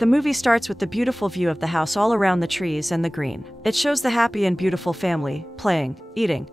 The movie starts with the beautiful view of the house all around the trees and the green. It shows the happy and beautiful family, playing, eating,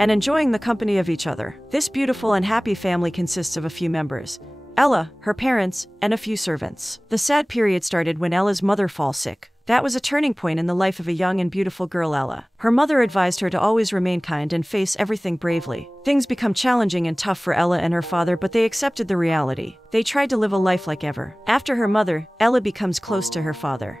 and enjoying the company of each other. This beautiful and happy family consists of a few members Ella, her parents, and a few servants. The sad period started when Ella's mother falls sick. That was a turning point in the life of a young and beautiful girl, Ella. Her mother advised her to always remain kind and face everything bravely. Things become challenging and tough for Ella and her father, but they accepted the reality. They tried to live a life like ever. After her mother, Ella becomes close to her father.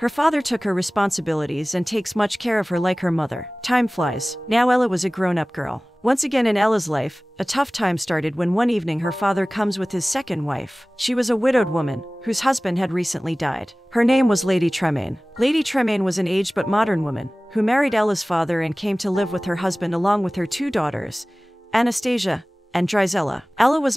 Her father took her responsibilities and takes much care of her like her mother. Time flies. Now Ella was a grown up girl. Once again in Ella's life, a tough time started when one evening her father comes with his second wife. She was a widowed woman, whose husband had recently died. Her name was Lady Tremaine. Lady Tremaine was an aged but modern woman, who married Ella's father and came to live with her husband along with her two daughters, Anastasia and Drizella. Ella was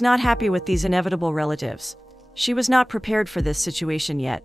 not happy with these inevitable relatives. She was not prepared for this situation yet.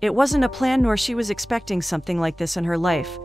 It wasn't a plan nor she was expecting something like this in her life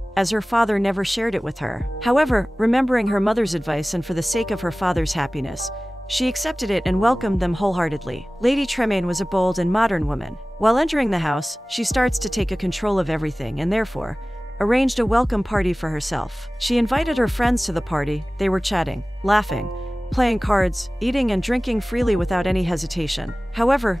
as her father never shared it with her. However, remembering her mother's advice and for the sake of her father's happiness, she accepted it and welcomed them wholeheartedly. Lady Tremaine was a bold and modern woman. While entering the house, she starts to take a control of everything and therefore arranged a welcome party for herself. She invited her friends to the party. They were chatting, laughing, playing cards, eating and drinking freely without any hesitation. However,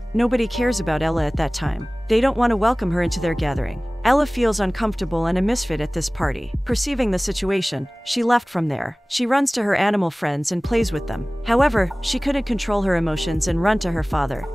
nobody cares about Ella at that time. They don't want to welcome her into their gathering. Ella feels uncomfortable and a misfit at this party. Perceiving the situation, she left from there. She runs to her animal friends and plays with them. However, she couldn't control her emotions and run to her father,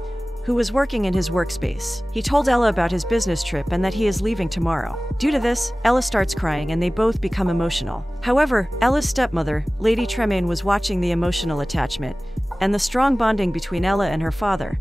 who was working in his workspace. He told Ella about his business trip and that he is leaving tomorrow. Due to this, Ella starts crying and they both become emotional. However, Ella's stepmother, Lady Tremaine, was watching the emotional attachment and the strong bonding between Ella and her father,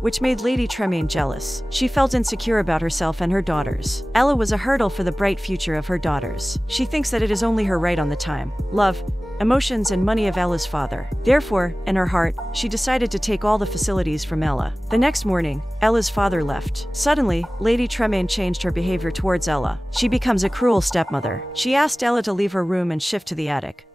which made Lady Tremaine jealous. She felt insecure about herself and her daughters. Ella was a hurdle for the bright future of her daughters. She thinks that it is only her right on the time, love, emotions, and money of Ella's father. Therefore, in her heart, she decided to take all the facilities from Ella. The next morning, Ella's father left. Suddenly, Lady Tremaine changed her behavior towards Ella. She becomes a cruel stepmother. She asked Ella to leave her room and shift to the attic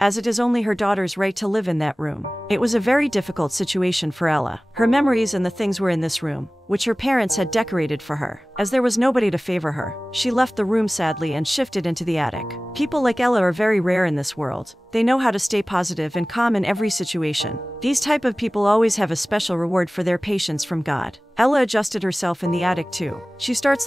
as it is only her daughter's right to live in that room. It was a very difficult situation for Ella. Her memories and the things were in this room, which her parents had decorated for her. As there was nobody to favor her, she left the room sadly and shifted into the attic. People like Ella are very rare in this world. They know how to stay positive and calm in every situation. These type of people always have a special reward for their patience from God. Ella adjusted herself in the attic too. She starts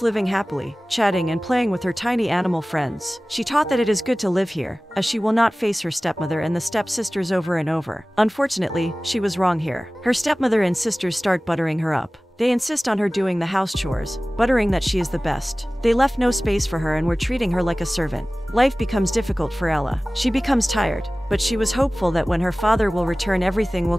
living happily, chatting and playing with her tiny animal friends. She taught that it is good to live here, as she will not face her stepmother and the stepsisters over and over. Unfortunately, she was wrong here. Her stepmother and sisters start buttering her up. They insist on her doing the house chores, buttering that she is the best. They left no space for her and were treating her like a servant. Life becomes difficult for Ella. She becomes tired, but she was hopeful that when her father will return everything will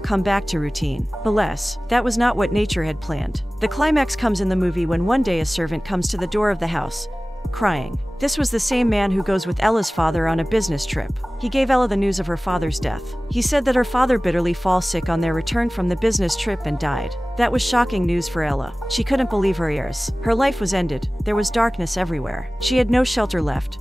come back to routine. Alas, that was not what nature had planned. The climax comes in the movie when one day a servant comes to the door of the house, crying. This was the same man who goes with Ella's father on a business trip. He gave Ella the news of her father's death. He said that her father bitterly falls sick on their return from the business trip and died. That was shocking news for Ella. She couldn't believe her ears. Her life was ended. There was darkness everywhere. She had no shelter left.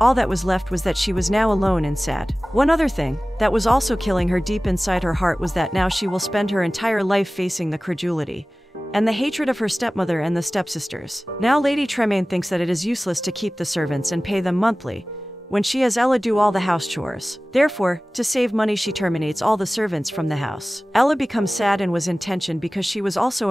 All that was left was that she was now alone and sad. One other thing that was also killing her deep inside her heart was that now she will spend her entire life facing the credulity and the hatred of her stepmother and the stepsisters. Now Lady Tremaine thinks that it is useless to keep the servants and pay them monthly, when she has Ella do all the house chores. Therefore, to save money she terminates all the servants from the house. Ella becomes sad and was in tension because she was also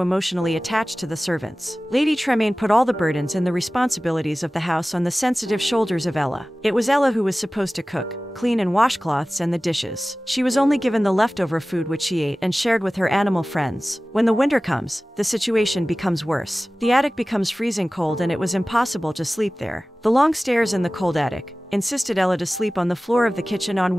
emotionally attached to the servants. Lady Tremaine put all the burdens and the responsibilities of the house on the sensitive shoulders of Ella. It was Ella who was supposed to cook, clean and wash cloths and the dishes. She was only given the leftover food which she ate and shared with her animal friends. When the winter comes, the situation becomes worse. The attic becomes freezing cold and it was impossible to sleep there. The long stairs in the cold attic insisted Ella to sleep on the floor of the kitchen on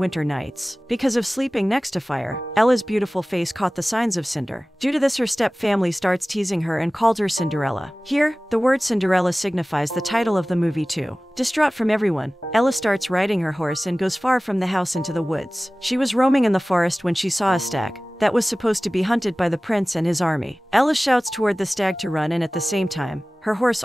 winter nights. Because of sleeping next to fire, Ella's beautiful face caught the signs of cinder. Due to this her step family starts teasing her and called her Cinderella. Here, the word Cinderella signifies the title of the movie too. Distraught from everyone, Ella starts riding her horse and goes far from the house into the woods. She was roaming in the forest when she saw a stag that was supposed to be hunted by the prince and his army. Ella shouts toward the stag to run and at the same time, her horse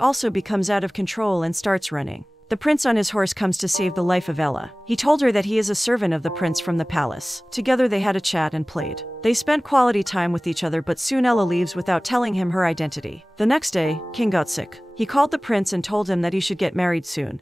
also becomes out of control and starts running. The prince on his horse comes to save the life of Ella. He told her that he is a servant of the prince from the palace. Together they had a chat and played. They spent quality time with each other, but soon Ella leaves without telling him her identity. The next day, King got sick. He called the prince and told him that he should get married soon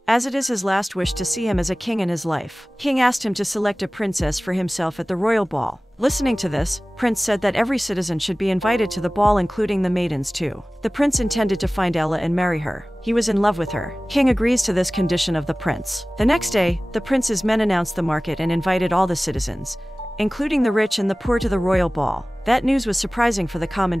as it is his last wish to see him as a king in his life. King asked him to select a princess for himself at the royal ball. Listening to this, Prince said that every citizen should be invited to the ball including the maidens too. The prince intended to find Ella and marry her. He was in love with her. King agrees to this condition of the prince. The next day, the prince's men announced the market and invited all the citizens including the rich and the poor to the royal ball. That news was surprising for the common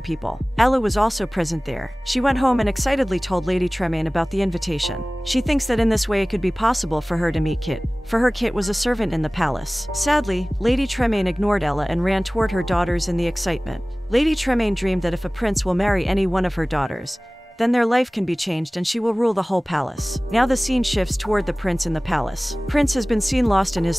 people. Ella was also present there. She went home and excitedly told Lady Tremaine about the invitation. She thinks that in this way it could be possible for her to meet Kit, for her Kit was a servant in the palace. Sadly, Lady Tremaine ignored Ella and ran toward her daughters in the excitement. Lady Tremaine dreamed that if a prince will marry any one of her daughters, then their life can be changed and she will rule the whole palace. Now the scene shifts toward the prince in the palace. Prince has been seen lost in his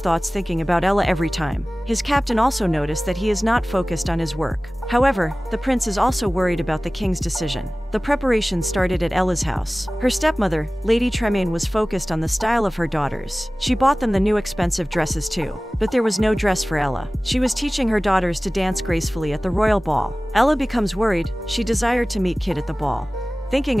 thoughts thinking about Ella every time. His captain also noticed that he is not focused on his work. However, the prince is also worried about the king's decision. The preparation started at Ella's house. Her stepmother, Lady Tremaine, was focused on the style of her daughters. She bought them the new expensive dresses too. But there was no dress for Ella. She was teaching her daughters to dance gracefully at the royal ball. Ella becomes worried. She desired to meet Kit at the ball. Thinking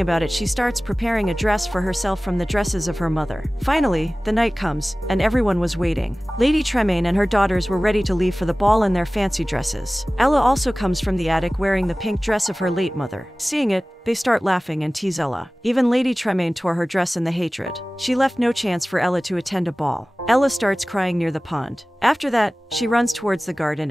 about it, she starts preparing a dress for herself from the dresses of her mother. Finally, the night comes, and everyone was waiting. Lady Tremaine and her daughters were ready to leave for the ball in their fancy dresses. Ella also comes from the attic wearing the pink dress of her late mother. Seeing it, they start laughing and tease Ella. Even Lady Tremaine tore her dress in the hatred. She left no chance for Ella to attend a ball. Ella starts crying near the pond. After that, she runs towards the garden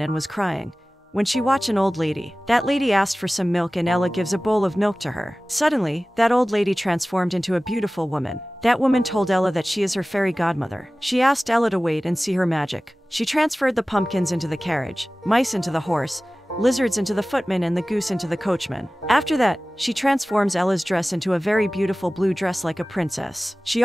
and was crying when she watched an old lady. That lady asked for some milk and Ella gives a bowl of milk to her. Suddenly, that old lady transformed into a beautiful woman. That woman told Ella that she is her fairy godmother. She asked Ella to wait and see her magic. She transferred the pumpkins into the carriage, mice into the horse, lizards into the footman and the goose into the coachman. After that, she transforms Ella's dress into a very beautiful blue dress like a princess. She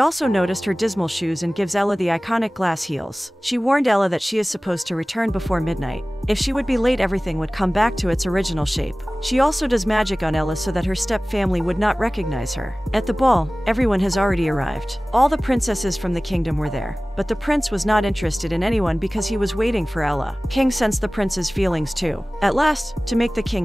also noticed her dismal shoes and gives Ella the iconic glass heels. She warned Ella that she is supposed to return before midnight. If she would be late everything would come back to its original shape. She also does magic on Ella so that her step family would not recognize her. At the ball, everyone has already arrived. All the princesses from the kingdom were there, but the prince was not interested in anyone because he was waiting for Ella. King sensed the prince's feelings too. At last, to make the king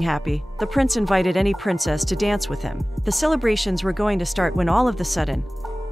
happy, the prince invited any princess to dance with him. The celebrations were going to start when all of the sudden,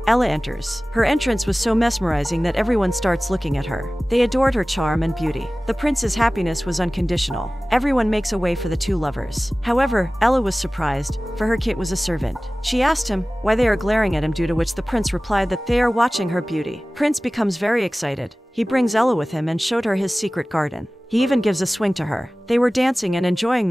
Ella enters. Her entrance was so mesmerizing that everyone starts looking at her. They adored her charm and beauty. The prince's happiness was unconditional. Everyone makes a way for the two lovers. However, Ella was surprised, for her Kit was a servant. She asked him why they are glaring at him due to which the prince replied that they are watching her beauty. Prince becomes very excited. He brings Ella with him and showed her his secret garden. He even gives a swing to her. They were dancing and enjoying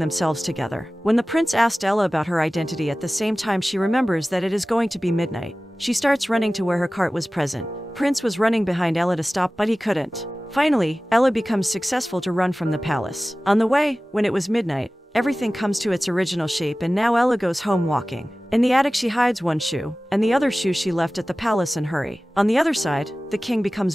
themselves together. When the prince asked Ella about her identity at the same time she remembers that it is going to be midnight. She starts running to where her cart was present. Prince was running behind Ella to stop, but he couldn't. Finally, Ella becomes successful to run from the palace. On the way, when it was midnight, everything comes to its original shape and now Ella goes home walking. In the attic she hides one shoe, and the other shoe she left at the palace in hurry. On the other side, the king becomes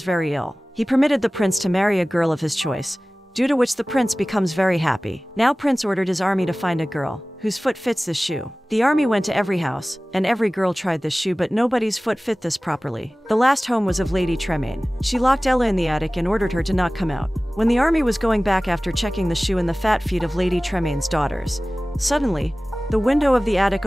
very ill. He permitted the prince to marry a girl of his choice, due to which the prince becomes very happy. Now Prince ordered his army to find a girl, whose foot fits this shoe. The army went to every house, and every girl tried this shoe but nobody's foot fit this properly. The last home was of Lady Tremaine. She locked Ella in the attic and ordered her to not come out. When the army was going back after checking the shoe in the fat feet of Lady Tremaine's daughters, suddenly, the window of the attic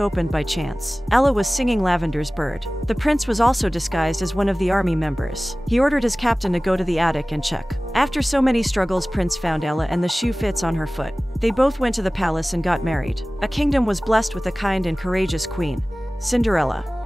opened by chance. Ella was singing Lavender's Bird. The prince was also disguised as one of the army members. He ordered his captain to go to the attic and check. After so many struggles, Prince found Ella and the shoe fits on her foot. They both went to the palace and got married. A kingdom was blessed with a kind and courageous queen, Cinderella.